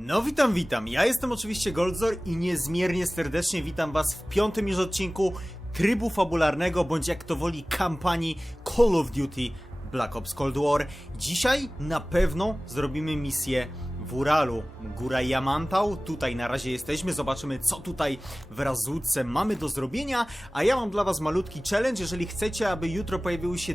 No witam, witam. Ja jestem oczywiście Goldzor i niezmiernie serdecznie witam was w piątym już odcinku trybu fabularnego, bądź jak to woli kampanii Call of Duty Black Ops Cold War. Dzisiaj na pewno zrobimy misję w Uralu. Góra Yamantau, tutaj na razie jesteśmy, zobaczymy co tutaj w Razutce mamy do zrobienia, a ja mam dla was malutki challenge, jeżeli chcecie, aby jutro pojawiły się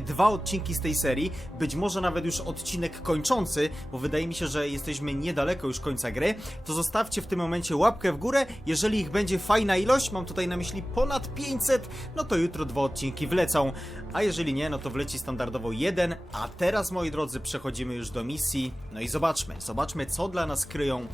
dwa odcinki z tej serii, być może nawet już odcinek kończący, bo wydaje mi się, że jesteśmy niedaleko już końca gry, to zostawcie w tym momencie łapkę w górę, jeżeli ich będzie fajna ilość, mam tutaj na myśli ponad 500, no to jutro dwa odcinki wlecą, a jeżeli nie, no to wleci standardowo jeden, a teraz moi drodzy przechodzimy już do misji, no i zobaczmy, zobaczmy co dla nas kryją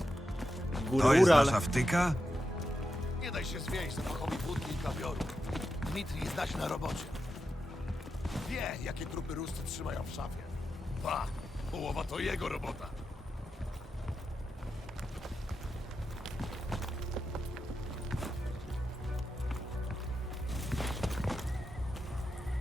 góry To jest Ural. nasza wtyka? Nie daj się zwieść zapachowi wódki i kawioru. Dmitrij zna się na robocie. Wie, jakie trupy ruscy trzymają w szafie. Ba, połowa to jego robota.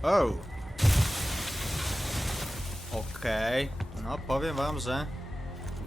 Oh. Okej, no powiem wam, że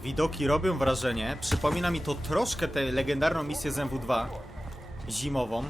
widoki robią wrażenie. Przypomina mi to troszkę tę legendarną misję z MW2 zimową.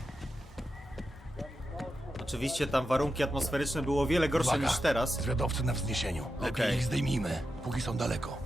Oczywiście tam warunki atmosferyczne było o wiele gorsze Uwaga, niż teraz. Zwiadowcy na wzniesieniu. Lepiej Okej. ich zdejmijmy, póki są daleko.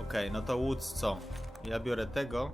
Okej, no to Woods co? Ja biorę tego.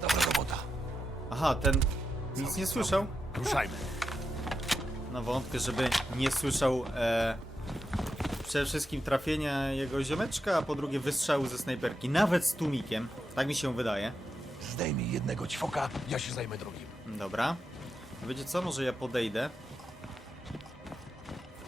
Dobra robota. Aha, ten nic nie słyszał? Ruszajmy. No wątpię, żeby nie słyszał e, przede wszystkim trafienia jego ziomeczka, a po drugie wystrzału ze snajperki, nawet z tłumikiem. Tak mi się wydaje. Zdejmij jednego ćwoka, ja się zajmę drugim. Dobra. Wiecie co? Może ja podejdę.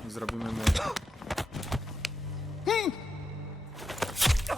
I Zrobimy mu...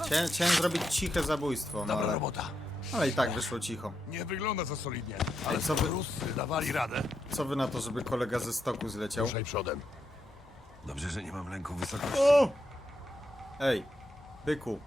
Chciałem, chciałem zrobić ciche zabójstwo, no Dobra ale, robota. ale i tak wyszło cicho. Nie wygląda za solidnie. Ale co co wy- Ruscy dawali radę. Co wy na to, żeby kolega ze stoku zleciał? Ruszaj przodem. Dobrze, że nie mam lęku wysokości. O! Ej, byku.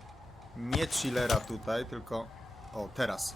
Nie chillera tutaj, tylko... O, teraz.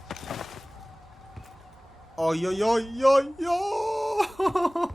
Oj, oj, oj, oj, oj.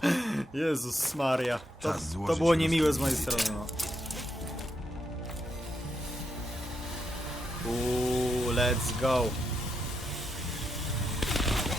Jezus Maria. To, Czas to złożyć było niemiłe z mojej ludzkie strony, no. Uuu, let's go.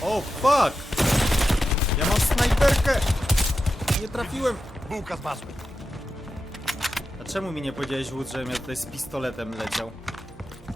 O, fuck! Ja mam snajperkę! Nie trafiłem! Bułka z masłem. Czemu mi nie powiedziałeś, Wood, żebym ja tutaj z pistoletem leciał?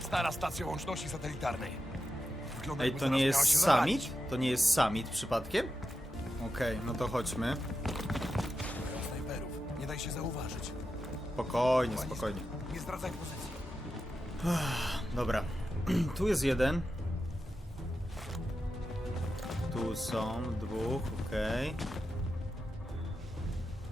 Stara stacja łączności satelitarnej. Wygląda, Ej, jakby to zaraz nie miała jest się summit? zawalić. To nie jest summit przypadkiem? Okej, no to chodźmy. Mają snajperów. Nie daj się zauważyć. Spokojnie, spokojnie. Nie zdradzaj pozycji. Dobra. tu jest jeden. Tu są dwóch, okej.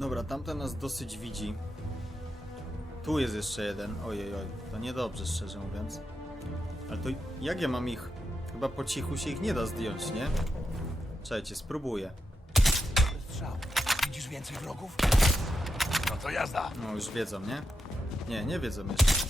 Dobra, tamten nas dosyć widzi. Tu jest jeszcze jeden. Ojej, oj. To niedobrze, szczerze mówiąc. Ale to jak ja mam ich... Chyba po cichu się ich nie da zdjąć, nie? Czekajcie, spróbuję. Strzał. Widzisz więcej wrogów? No to jazda. No już wiedzą, nie? Nie, nie wiedzą jeszcze.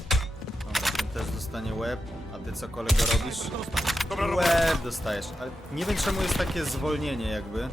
Dobra, ten też dostanie łeb. A ty co kolego robisz? Dobra robota. Łeb dostajesz. Ale nie wiem czemu jest takie zwolnienie jakby.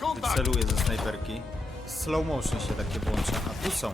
Kontakt! Celuję ze snajperki. Slow motion się takie włącza. A tu są.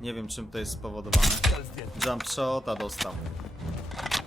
Nie wiem czym to jest spowodowane. Jump shota dostał.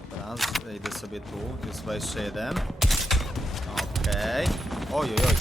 Teraz wejdę sobie tu. Jest chyba jeszcze jeden. Okej. Oj, oj, oj.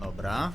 Dobra.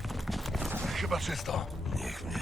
Chyba czysto. Niech mnie.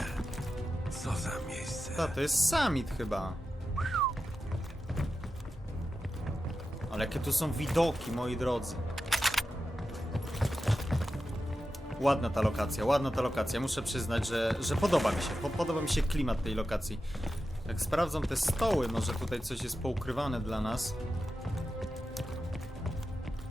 Co za miejsce. Ta, to jest summit chyba. Ale jakie tu są widoki, moi drodzy. Ładna ta lokacja, ładna ta lokacja. Muszę przyznać, że, że podoba mi się. Po, podoba mi się klimat tej lokacji. Jak sprawdzam te stoły, może tutaj coś jest poukrywane dla nas.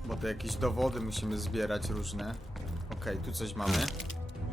Bo to jakieś dowody musimy zbierać różne. Okej, tu coś mamy.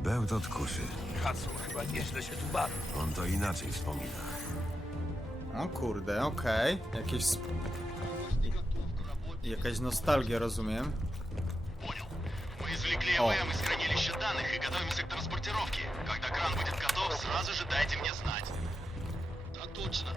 Bełt od kuszy. Hatsu chyba nieźle się tu bawi. On to inaczej wspomina. O kurde, okej. Jakieś... sp- Jakaś nostalgia, rozumiem. Мы извлекли О. АВМ из хранилища данных и готовимся к транспортировке. Когда кран будет готов, сразу же дайте мне знать. Да точно.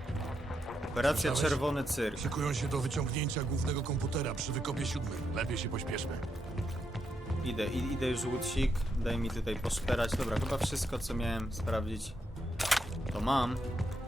Operacja Słyszałeś? Czerwony Cyrk. Szykują się do wyciągnięcia głównego komputera przy wykopie siódmym. Lepiej się pośpieszmy. Idę, i- idę już łódźik. Daj mi tutaj poszperać. Dobra, chyba wszystko co miałem sprawdzić. To mam.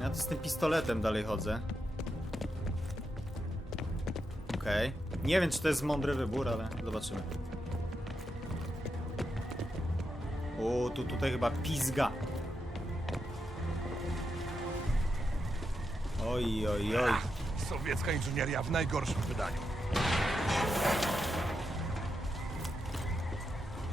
Ja to z tym pistoletem dalej chodzę. Okej. Nie wiem, czy to jest mądry wybór, ale zobaczymy. O, tu tutaj chyba pizga. Oj, oj, oj. Sowiecka inżynieria w najgorszym wydaniu.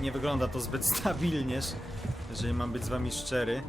Nie wygląda to zbyt stabilnież, jeżeli mam być z wami szczery.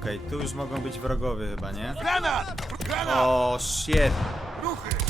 Okej, tu już mogą być wrogowie chyba, nie? Granat! Granat! O, shit! Ruchy!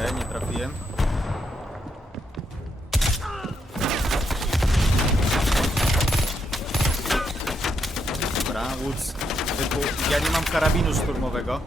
Okej, nie trafiłem. Dobra, Woods. Typu, ja nie mam karabinu szturmowego.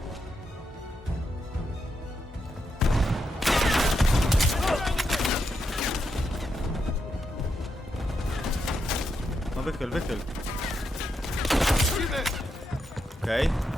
No wychyl, wychyl. Okej. Wiecie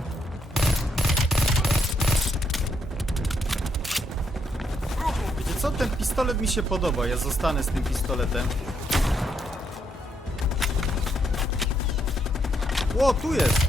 co, ten pistolet mi się podoba. Ja zostanę z tym pistoletem. Ło, tu jest!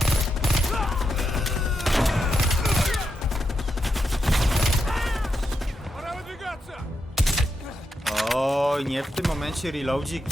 Oj, nie w tym momencie reloadzik.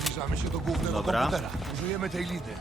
Zbliżamy się do głównego Dobra. komputera. Użyjemy tej lidy.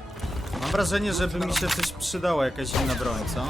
Mam wrażenie, żeby mi się coś przydała, jakaś inna broń, co?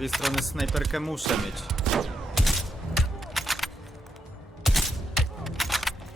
Drugiej strony snajperkę muszę mieć.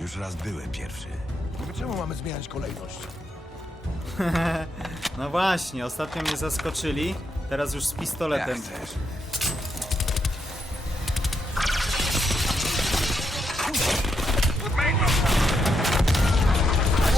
Już raz byłem pierwszy. Czemu mamy zmieniać kolejność? No właśnie, ostatnio mnie zaskoczyli. Teraz już z pistoletem. chcesz.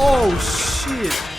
Oh shit!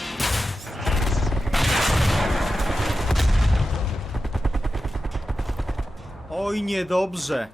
Oj, niedobrze.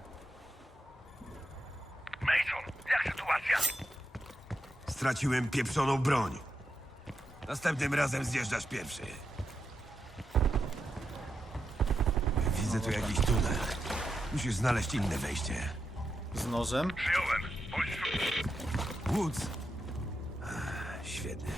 Mason, jak sytuacja? Straciłem pieprzoną broń. Następnym razem zjeżdżasz pierwszy. Widzę tu jakiś tunel. Musisz znaleźć inne wejście. Z nożem. Przyjąłem. Bądź Woods. Ach, Świetnie.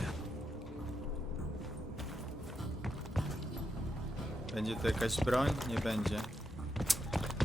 Będzie to jakaś broń? Nie będzie.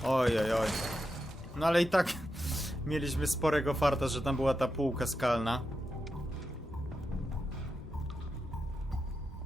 Oj, oj, oj. No ale i tak mieliśmy sporego farta, że tam była ta półka skalna.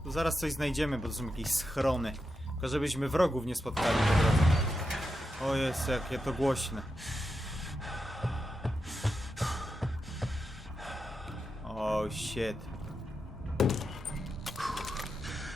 Tu zaraz coś znajdziemy, bo to są jakieś schrony. Tylko żebyśmy wrogów nie spotkali po drodze. O jest, jakie to głośne. O shit.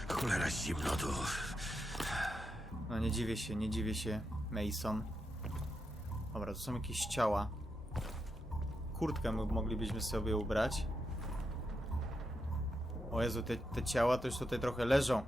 Cholera zimno tu. No nie dziwię się, nie dziwię się, Mason. Dobra, to są jakieś ciała. Kurtkę mo- moglibyśmy sobie ubrać. O Jezu, te, te ciała to już tutaj trochę leżą.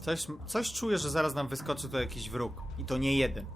Coś, coś czuję, że zaraz nam wyskoczy to jakiś wróg. I to nie jeden.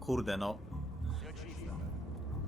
Kurde, no.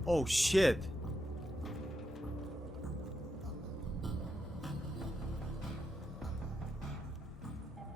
Oh shit.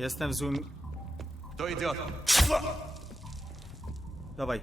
Jestem w złym... To idiota. Dawaj.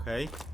Okej. Okay.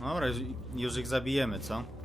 Dobra, już ich zabijemy, co?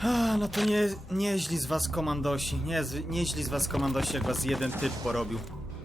Hmm. No to nie, nieźli z was komandosi, nie, nieźli z was komandosi jak was jeden typ porobił.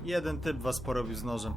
Jeden typ was porobił z nożem.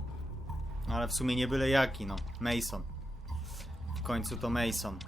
Ale w sumie nie byle jaki, no. Mason. W końcu to Mason.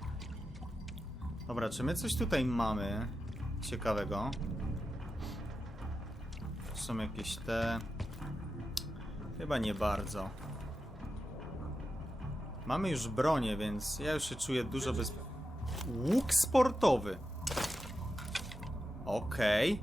Dobra, czy my coś tutaj mamy ciekawego? Są jakieś te... Chyba nie bardzo. Mamy już bronię, więc ja już się czuję dużo bez... Łuk sportowy. Okej.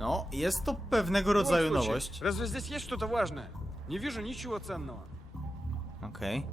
No, jest to pewnego rodzaju Слушай, nowość. Разве здесь есть что-то важное? Не вижу ничего ценного. Okej.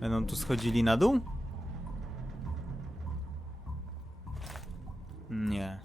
Będą tu schodzili na dół? Nie.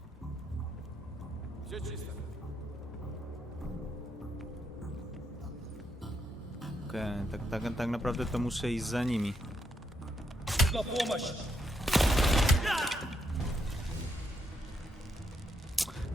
Все чисто. Okej, tak, tak, tak naprawdę to muszę iść za nimi.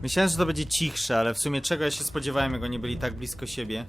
Myślałem, że to będzie cichsze, ale w sumie czego ja się spodziewałem, jak oni byli tak blisko siebie.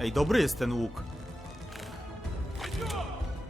Ej, dobry jest ten łuk.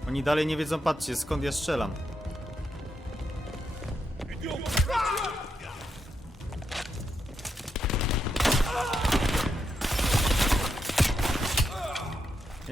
Oni dalej nie wiedzą, patrzcie, skąd ja strzelam.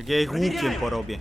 Ja ich łukiem porobię.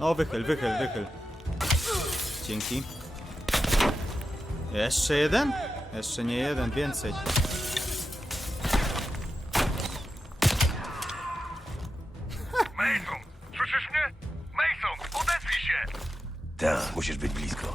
No, wychyl, wychyl, wychyl. Dzięki. Jeszcze jeden? Jeszcze nie jeden, więcej. Mason, słyszysz mnie? Mason, odezwij się! Tak, musisz być blisko.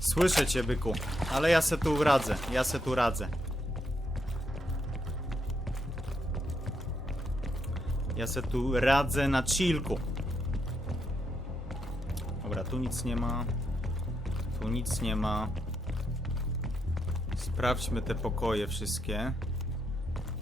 Słyszę cię, byku. Ale ja se tu radzę, ja se tu radzę. Ja se tu radzę na chillku. Dobra, tu nic nie ma. Tu nic nie ma. Sprawdźmy te pokoje wszystkie.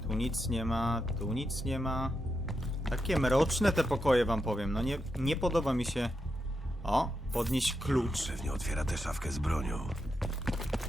Tu nic nie ma, tu nic nie ma. Takie mroczne te pokoje wam powiem. No nie, nie podoba mi się... O, podnieść klucz. Pewnie otwiera tę szafkę z bronią.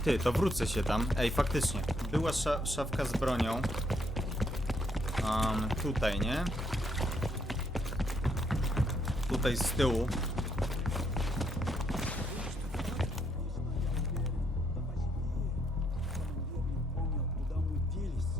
Ty, to wrócę się tam. Ej, faktycznie. Była sza szafka z bronią. Um, tutaj, nie? Tutaj z tyłu.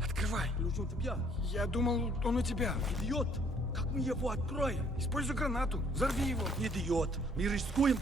Открывай. Ключ у тебя. Я думал, он у тебя. Идиот! Как мы его откроем? Используй гранату. Взорви его. Идиот! Мы рискуем.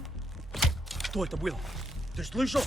Что это было? Ты слышал?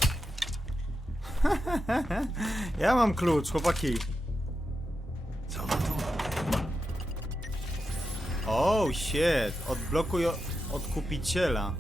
Ja mam klucz, chłopaki. Oh shit. Odblokuj odkupiciela.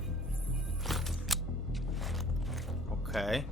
Okej.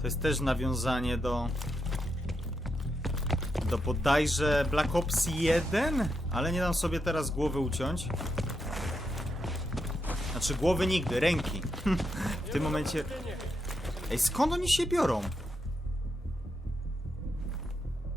To jest też nawiązanie do... Do bodajże Black Ops 1? Ale nie dam sobie teraz głowy uciąć. Znaczy głowy nigdy, ręki. w tym momencie... Ej, skąd oni się biorą?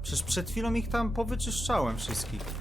Przecież przed chwilą ich tam powyczyszczałem wszystkich.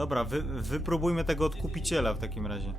Dobra, wy, wypróbujmy tego odkupiciela w takim razie.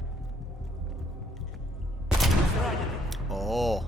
O!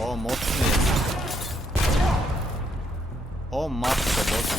O, mocny jest. O, matko boska.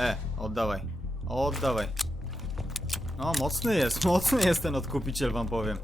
E, oddawaj. Oddawaj. No, mocny jest, mocny jest ten odkupiciel, wam powiem.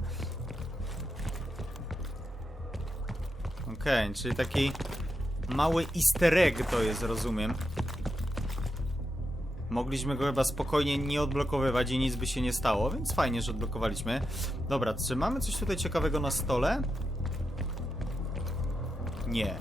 Okej, czyli taki mały easter egg to jest, rozumiem. Mogliśmy go chyba spokojnie nie odblokowywać i nic by się nie stało, więc fajnie, że odblokowaliśmy. Dobra, czy mamy coś tutaj ciekawego na stole? Nie.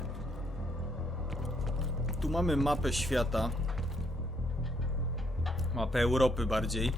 Tu mamy mapę świata. Mapę Europy bardziej.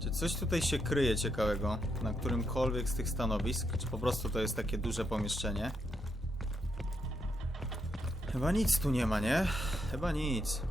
Czy coś tutaj się kryje ciekawego na którymkolwiek z tych stanowisk? Czy po prostu to jest takie duże pomieszczenie? Chyba nic tu nie ma, nie? Chyba nic.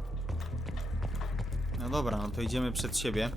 No dobra, no to idziemy przed siebie.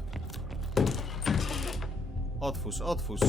Otwórz, otwórz.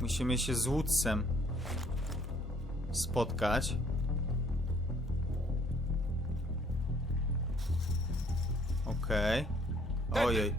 Musimy się z Woodsem spotkać. Okej. Ojej.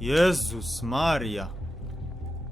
Jezus Maria.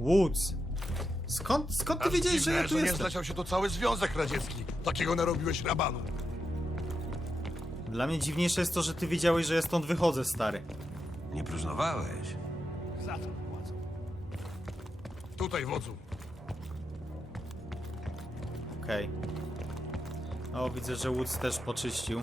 Woods. Skąd, skąd ty wiedziałeś, że ja tu nie jestem? zleciał się tu cały Związek Radziecki. Takiego narobiłeś rabanu. Dla mnie dziwniejsze jest to, że ty wiedziałeś, że ja stąd wychodzę, stary. Nie próżnowałeś. Za co płacą? Tutaj, wodzu. Okej. O, widzę, że Woods też poczyścił.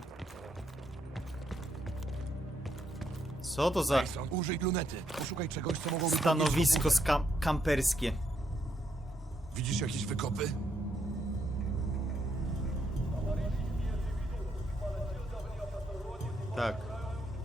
Co to za Mason, użyj lunety. Poszukaj czegoś, co mogłoby... stanowisko skam- kamperskie? Widzisz jakieś wykopy? Tak.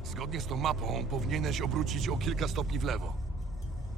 Zgodnie z tą mapą powinieneś obrócić o kilka stopni w lewo.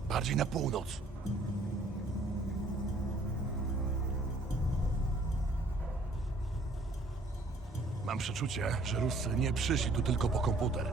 Bardziej na północ. Mam przeczucie, że Ruscy nie przyszli tu tylko po komputer.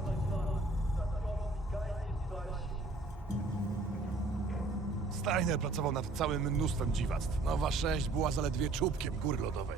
Steiner pracował nad całym mnóstwem dziwactw. Nowa 6 była zaledwie czubkiem góry lodowej.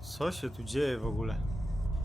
Co się tu dzieje w ogóle?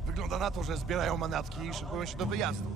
Wygląda na to, że zbierają manatki i szykują się do wyjazdu.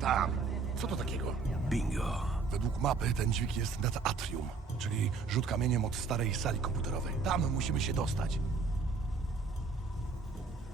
Tam. Co to takiego? Bingo. Według mapy ten dźwig jest nad atrium, czyli rzut kamieniem od starej sali komputerowej. Tam musimy się dostać.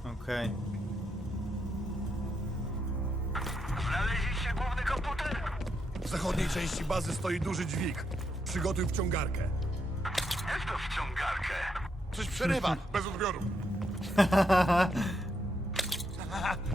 Okej. Znaleźliście główny komputer? W zachodniej części bazy stoi duży dźwig. Przygotuj wciągarkę. Jak to wciągarkę? Coś przerywa, bez odbioru.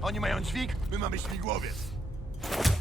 Oni mają dźwig, my mamy śmigłowiec.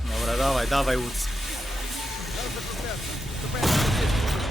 Dobra, dawaj, dawaj Woods. Belikop,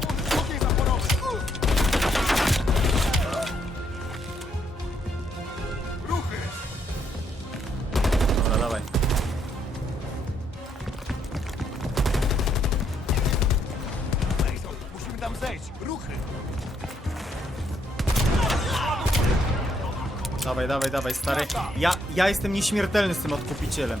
Dawaj, stary. Ja, ja jestem nieśmiertelny z tym odkupicielem.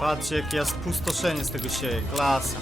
Patrzcie, jakie ja spustoszenie z tego sieję. Klasa.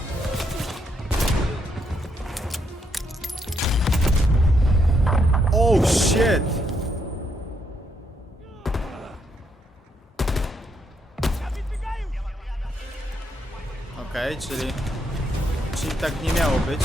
Oh shit! Okej, czyli... Czyli tak nie miało być.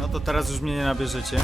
No to teraz już mnie nie nabierzecie.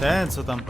Ten, co tam?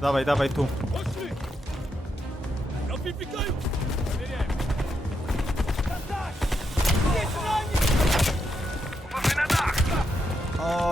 Dawaj, dawaj tu.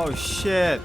Oh shit!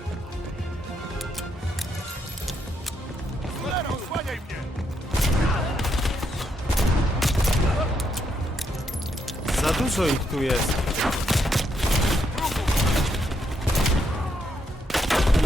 Za dużo ich tu jest.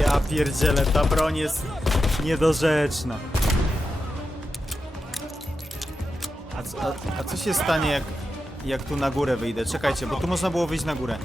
Ja pierdzielę, ta broń jest niedorzeczna. A a, a co się stanie jak, jak tu na górę wyjdę? Czekajcie, bo tu można było wyjść na górę.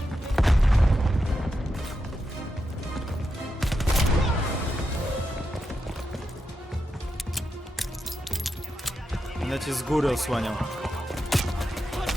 Cię z góry osłaniał.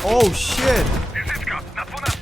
Oh shit! Wieżyczka, na 12!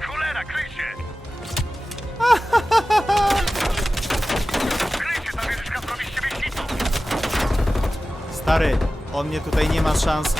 Cholera, kryj się! Kryj się, ta wieżyczka zrobi z ciebie sito! Stary, on mnie tutaj nie ma szans.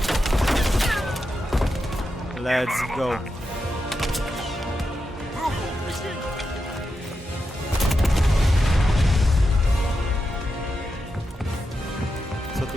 Let's go.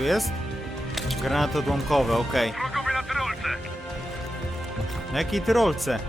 jest? Granaty odłamkowe, okej. Okay. Na tyrolce! Na jakiej tyrolce?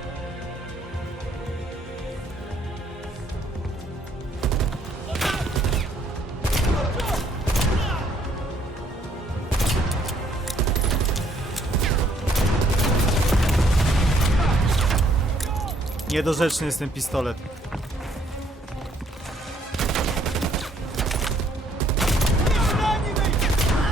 Niedorzeczny jest ten pistolet.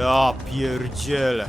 Ja pierdzielę.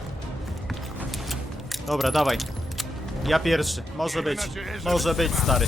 Dobra, dawaj. Ja pierwszy. Może być. Może być, stary.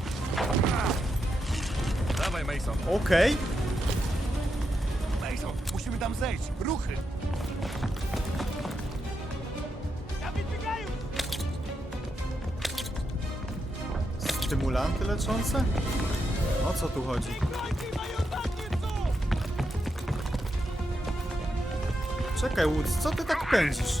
Czekaj, Woods, co ty tak pędzisz?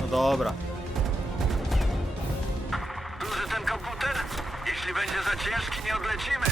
No dobra. Duży ten komputer? Jeśli będzie za ciężki, nie odlecimy.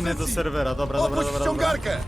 Linę do serwera. Dobra, dobra, Opuść dobra, dobra. ściągarkę.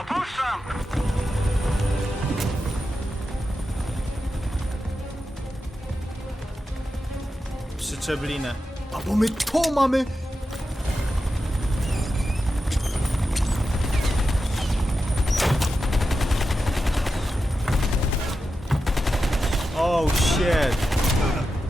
Opuszczam. Przyczep linę. A bo my to mamy! Oh shit.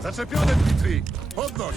Zaczepiony, Dmitri. Podnoś.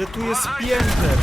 Ile tu jest pięter?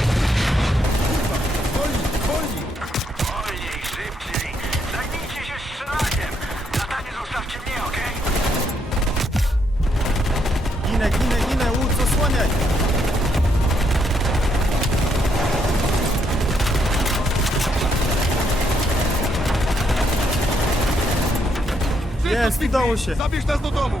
Udało się. Zabierz nas do domu.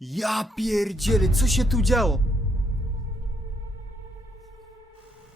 Ja pierdzielę, co się tu działo?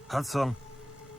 Hudson,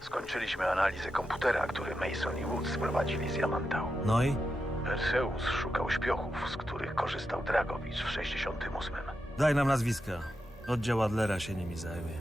Skończyliśmy analizę komputera, który Mason i Woods sprowadzili z Yamantau. no i? Perseus szukał śpiochów, z których korzystał Dragowicz w 68. Daj nam nazwiska. Oddział Adlera się nimi zajmie.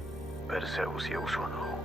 Perseus je usunął.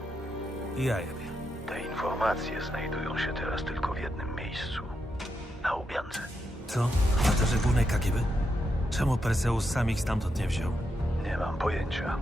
I ja jebie. Te informacje znajdują się teraz tylko w jednym miejscu. Na Łubiance. Co? W kwaterze głównej KGB? Czemu Perseus sam ich stamtąd nie wziął? Nie mam pojęcia.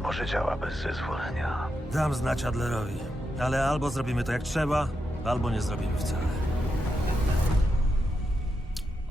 Może działa bez zezwolenia. Dam znać Adlerowi. Ale albo zrobimy to jak trzeba, albo nie zrobimy wcale.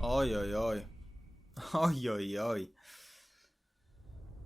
Oj, oj, oj. Oj, oj, oj.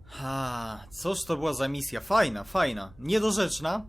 Ha, cóż to była za misja? Fajna, fajna. Niedorzeczna.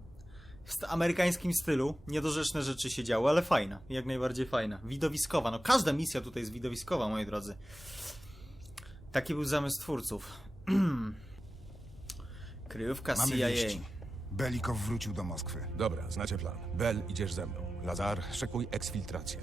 W amerykańskim stylu. Niedorzeczne rzeczy się działy, ale fajna. Jak najbardziej fajna. Widowiskowa. No każda misja tutaj jest widowiskowa, moi drodzy. Taki był zamysł twórców. Kryjówka Mamy CIA. wieści. Belikow wrócił do Moskwy. Dobra, znacie plan. Bel, idziesz ze mną. Lazar, szykuj eksfiltrację.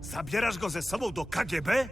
Zabierasz go ze sobą do KGB?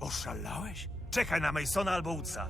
Oszalałeś? Czekaj na Masona albo Woodsa.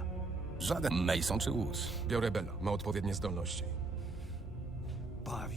Żaden Mason czy Woods. Biorę Bela, ma odpowiednie zdolności.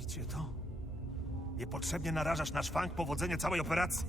Cię to? Niepotrzebnie narażasz na szwank powodzenie całej operacji.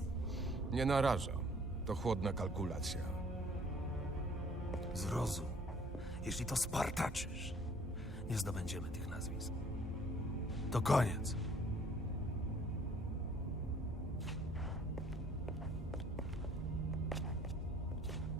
Nie narażam. To chłodna kalkulacja. Zrozum. Jeśli to spartaczysz, nie zdobędziemy tych nazwisk. to koniec.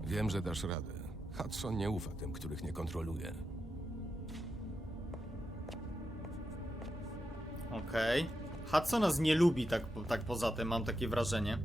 Wiem, że dasz radę. Hudson nie ufa tym, których nie kontroluje. Okej. Hudson nas nie lubi tak, tak poza tym, mam takie wrażenie.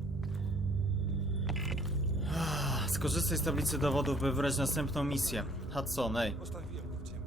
Ah, Skorzystaj z tablicy dowodów, by wybrać następną misję. Hudson, ej.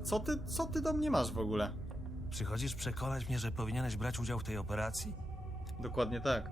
Co ty, co ty do mnie masz w ogóle? Przychodzisz przekonać mnie, że powinieneś brać udział w tej operacji? Dokładnie tak.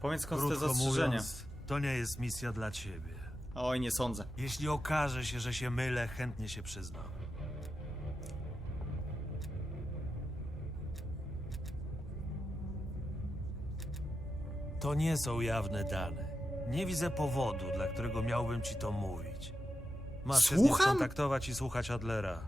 Powiedz skąd te Krótko zastrzeżenia. mówiąc, to nie jest misja dla ciebie. Oj, nie sądzę. Jeśli okaże się, że się mylę, chętnie się przyznam. To nie są jawne dane. Nie widzę powodu, dla którego miałbym ci to mówić. Masz się z nim Słucham? skontaktować i słuchać Adlera.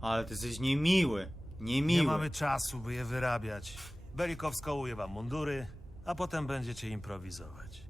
Ale ty jesteś niemiły. Niemiły. Nie mamy czasu, by je wyrabiać. Belikow skołuje wam mundury, a potem będziecie improwizować.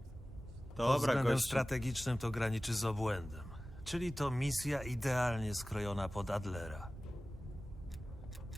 Pod Dobra, względem gościu. strategicznym to graniczy z obłędem. Czyli to misja idealnie skrojona pod Adlera.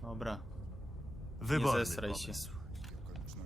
Dobra, Wyborny zesraj się. pomysł.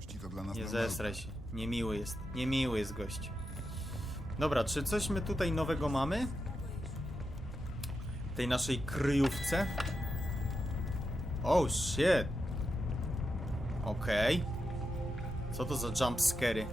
Okoliczności to dla nas nie normalne. zesraj się. Niemiły jest. Niemiły jest gość. Dobra, czy coś my tutaj nowego mamy? W tej naszej kryjówce? Oh shit. Okej. Co to za jumpscary?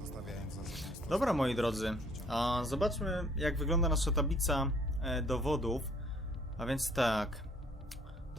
Zostawiając za sobą stos- Dobra, moi drodzy, a zobaczmy jak wygląda nasza tablica e, dowodów. A więc tak,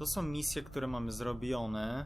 to są misje, które mamy zrobione.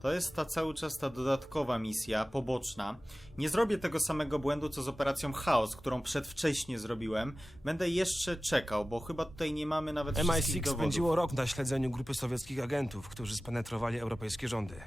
To jest ta cały czas ta dodatkowa misja, poboczna. Nie zrobię tego samego błędu co z operacją Chaos, którą przedwcześnie zrobiłem. Będę jeszcze czekał, bo chyba tutaj nie mamy nawet wszystkich MI6 dowodów. spędziło rok na śledzeniu grupy sowieckich agentów, którzy spenetrowali europejskie rządy.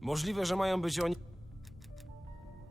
Możliwe, że mają być oni...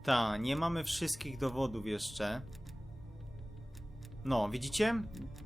Ta, nie mamy wszystkich dowodów jeszcze. No, widzicie?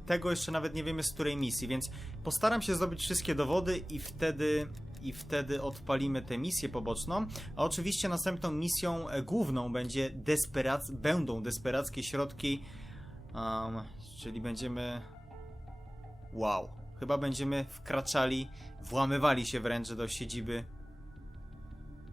Tego jeszcze nawet nie wiemy z której misji, więc postaram się zdobyć wszystkie dowody i wtedy i wtedy odpalimy tę misję poboczną. A oczywiście następną misją e, główną będzie desperac będą desperackie środki, um, czyli będziemy wow, chyba będziemy wkraczali, włamywali się wręcz do siedziby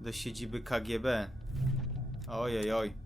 do siedziby KGB. Ojej, oj.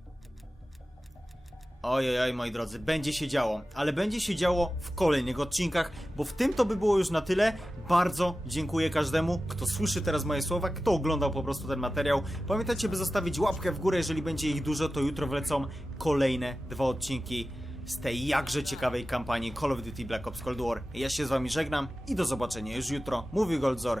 Ojej, oj, moi drodzy, będzie się działo, ale będzie się działo w kolejnych odcinkach, bo w tym to by było już na tyle. Bardzo dziękuję każdemu, kto słyszy teraz moje słowa, kto oglądał po prostu ten materiał. Pamiętajcie, by zostawić łapkę w górę, jeżeli będzie ich dużo, to jutro wlecą kolejne dwa odcinki z tej jakże ciekawej kampanii Call of Duty Black Ops Cold War. Ja się z wami żegnam i do zobaczenia już jutro. Mówi Goldzor.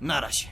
Na razie.